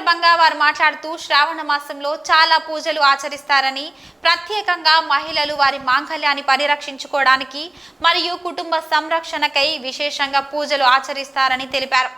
సందర్భంగా వారు మాట్లాడుతూ శ్రావణ మాసంలో చాలా పూజలు ఆచరిస్తారని ప్రత్యేకంగా మహిళలు వారి మాంగళ్యాన్ని పరిరక్షించుకోవడానికి మరియు కుటుంబ సంరక్షణకై విశేషంగా పూజలు ఆచరిస్తారని తెలిపారు.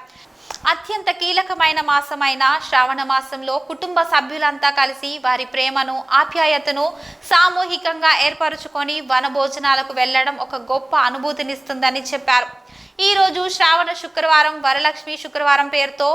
అత్యంత కీలకమైన మాసమైన శ్రావణ మాసంలో కుటుంబ సభ్యులంతా కలిసి వారి ప్రేమను ఆప్యాయతను సామూహికంగా ఏర్పరచుకొని వనభోజనాలకు వెళ్ళడం ఒక గొప్ప అనుభూతినిస్తుందని చెప్పారు. ఈ రోజు శ్రావణ శుక్రవారం వరలక్ష్మి శుక్రవారం పేరుతో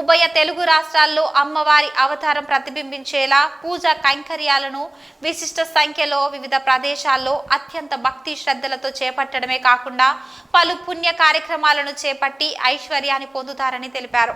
ఉభయ తెలుగు రాష్ట్రాల్లో అమ్మవారి అవతారం ప్రతిబింబించేలా పూజా కైంకర్యాలను విశిష్ట సంఖ్యలో వివిధ ప్రదేశాల్లో అత్యంత భక్తి శ్రద్ధలతో చేపట్టడమే కాకుండా పలు పుణ్య కార్యక్రమాలను చేపట్టి ఐశ్వర్యాన్ని పొందుతారని తెలిపారు.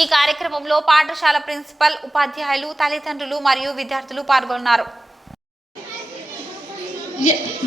ఈ కార్యక్రమంలో పాఠశాల ప్రిన్సిపల్ ఉపాధ్యాయులు తల్లిదండ్రులు మరియు విద్యార్థులు పాల్గొన్నారు.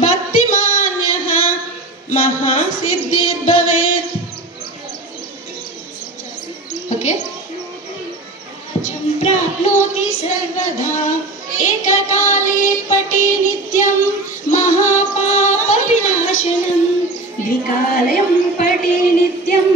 భక్తి మా महासिद्धिर्भवेत् ओके? चं प्राप्नोति सर्वदा। एककाले पठे नित्यं महापापविनाशनं। द्विकालयं पठे नित्यं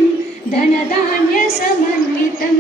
धनधान्यसमन्वितं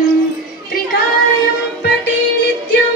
त्रिकालयं पठे नित्यं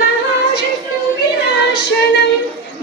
महाशत्रुविनाशनं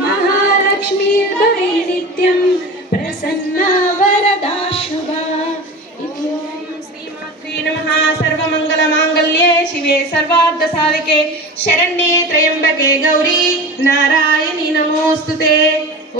महालक्ष्मीर्भवे नित्यं शिवे सर्वार्थसाधके शरण्ये त्र्यम्बके गौरी नारायणि नमोऽस्तु ते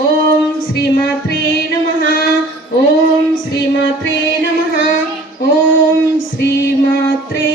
ॐ श्रीमात्रे नमः ॐ श्रीमात्रे नमः ॐ श्रीमात्रे